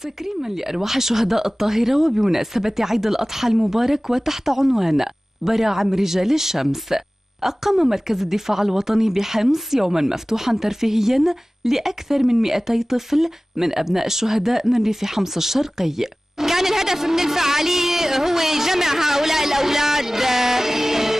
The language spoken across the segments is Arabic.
تكريما لأرواح الشهداء الطاهرة وبمناسبة عيد الأضحى المبارك وتحت عنوان براعم رجال الشمس. أقام مركز الدفاع الوطني بحمص يوما مفتوحا ترفيهيا لأكثر من 200 طفل من أبناء الشهداء من ريف حمص الشرقي. كان الهدف من الفعالية هو جمع هؤلاء الأولاد آه،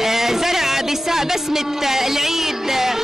آه، زرع بسمة العيد آه،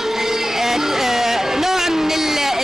نوع من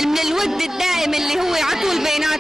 من الود الدائم اللي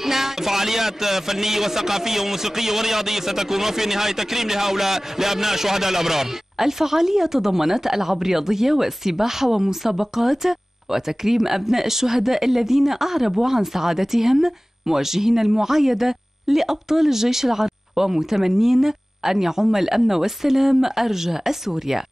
بيناتنا فعاليات فنية وثقافية وموسيقية ورياضية ستكون وفي النهاية تكريم لهؤلاء لأبناء شهداء الأبرار. الفعالية تضمنت ألعاب رياضية والسباحة ومسابقات وتكريم أبناء الشهداء الذين أعربوا عن سعادتهم موجهين المعايدة لأبطال الجيش العربي ومتمنين أن يعم الأمن والسلام أرجاء سوريا.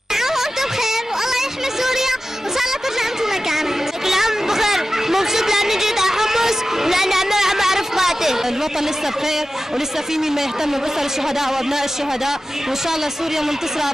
الوطن لسه بخير ولسه في مين ما يهتم بأسر الشهداء وابناء الشهداء. وإن شاء الله سوريا منتصرة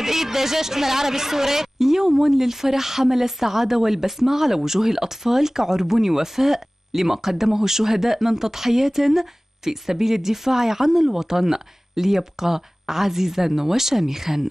بإيد جيشنا العربي السوري. يوم للفرح حمل السعادة والبسمة على وجوه الأطفال كعربون وفاء لما قدمه الشهداء من تضحيات في سبيل الدفاع عن الوطن ليبقى عزيزا وشامخا.